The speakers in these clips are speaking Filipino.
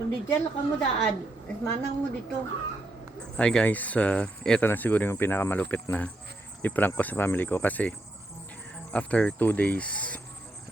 Kundi dyan ka mo daan. As manang mo dito. Hi guys, uh, ito na siguro yung pinakamalupit na i-prank ko sa family ko kasi after 2 days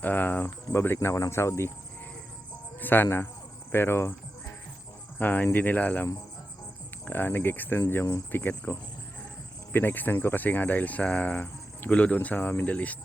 uh, babalik na ako ng Saudi. Sana pero uh, hindi nila alam. Uh, nag-extend yung ticket ko. Pina-extend ko kasi nga dahil sa gulo doon sa Middle East.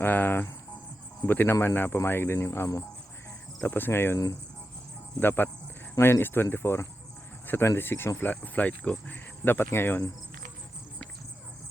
Uh, buti naman na pumayag din yung amo. Tapos ngayon dapat ngayon is 24 sa 26 yung fli- flight ko. Dapat ngayon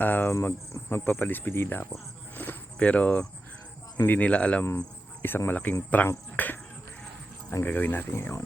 ah, mag magpapadispedida ako. Pero hindi nila alam isang malaking prank ang gagawin natin ngayon.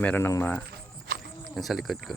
Meron ng mga yan sa likod ko.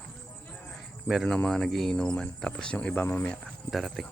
Meron ng mga nagiinuman tapos yung iba mamaya darating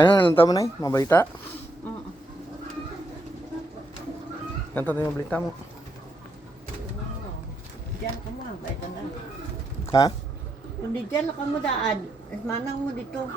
ano nalanta mo na eh? mga balita? Mm. Kanta tayo mga balita mo Diyan ka mo. Baita na. ha? Kundi dyan ka mo daan. As manang mo dito.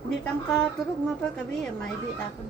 Hindi tam ka turog mo pa kabi. Maibi ako.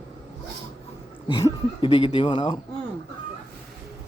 ibigiti mo na ako Hmm.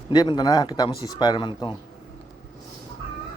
hindi man na kita mo si Spiderman to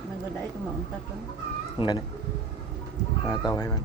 Naguday ko maunta to. ang gani nataway man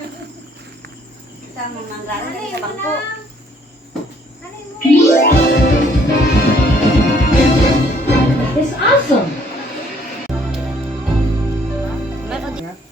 Sama manggaran sa bangko.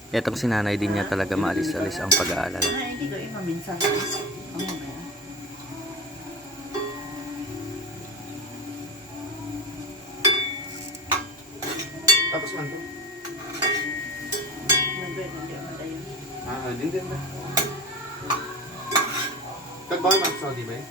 Etong si nanay din niya talaga maalis-alis ang pag-aalala. Hindi ko. Tapos man to? Ah, din din ba? Kagbawal sa Saudi ba eh?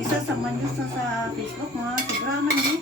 Isa sa sa sa Facebook mga sobraman di.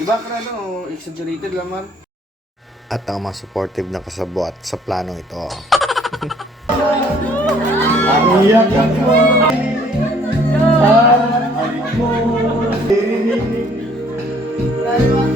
iba ka na no, exaggerated lang man. at ang mga supportive na kasabot sa planong ito.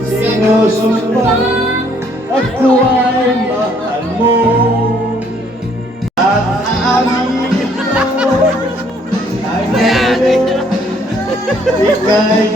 Sinusumpang ako ay mahal mo At amin ito ay meron Ika'y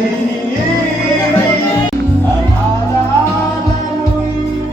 Ang alaala mo'y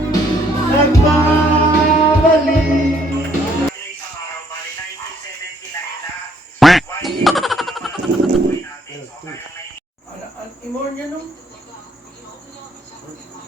nagbabalik Imor niya nung.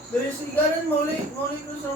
Dali sa igaran, mauli, mauli ko sa...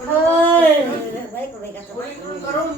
Ano? Ay, baik ko may Mauli ko ng kasama. karon.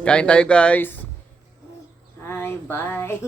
Kain tayo guys. Ay, bye.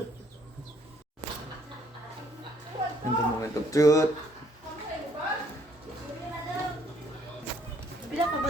And the moment of truth.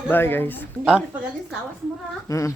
Bye, guys. Ah? pagalis lawas mo ha. Mm.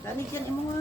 Gani dyan yung mga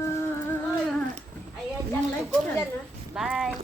Ayan, dyan, chat. dyan, ha? Bye.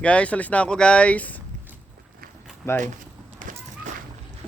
Guys, alis na ako guys. Bye.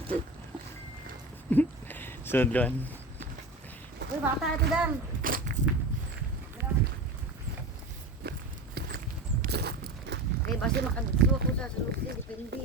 Sunod doon. Uy, bata ito dan. Eh, basta makadutso ako sa sunod din, depende.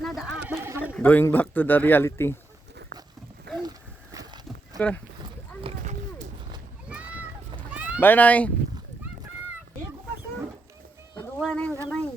Na daan. Going back to the reality. Tara. Bye, Nay. Pagawa na yung gamay.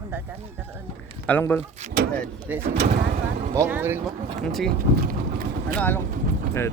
Hunda kami karoon. Along bal. Eh, ko rin ba? Hmm, Sige. Ano, along? Eh,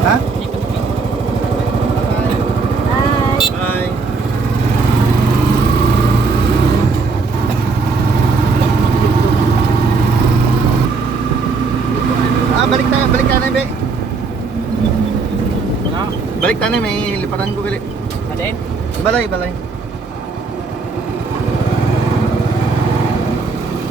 Ha? Hi. Bye. Ah, balik tayo, balik tayo na, be. Balik tayo na, may lipatan ko gali. Alin? Balay, balay.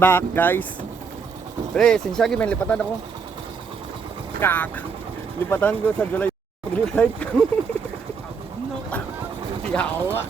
Back, guys. Pre, sinsyagi, may lipatan ako. Kak. Lipatan ko sa July pag-flight ko. Yawa.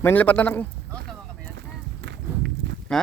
May nilipatan ako. Ha?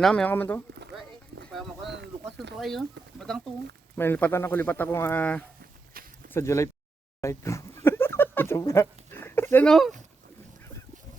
Ano, may ako man to? Lukas ito ayo. Matang to. May nilipatan ako, lipat ako nga sa July ko. Ito ba? Sino?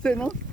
Sino?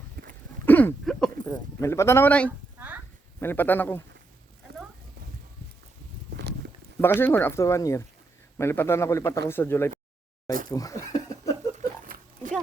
may lipatan ako na eh. May lipatan ako. Ano? Bakasyon ko after one year. May lipatan ako, lipat ako sa July flight ko. Ikaw.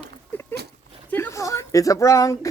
Sino ko? It's a prank!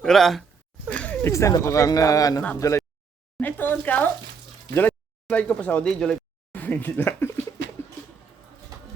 Wala. Extend ako kang ah, ano, July Ito, ikaw? July flight ko pa Saudi, July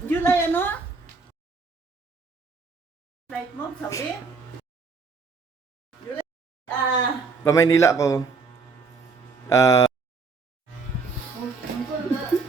July ano? Flight mo, sabi? July, ah, Pa Maynila ako. Ah,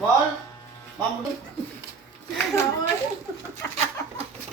Ball. Mamo.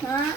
amo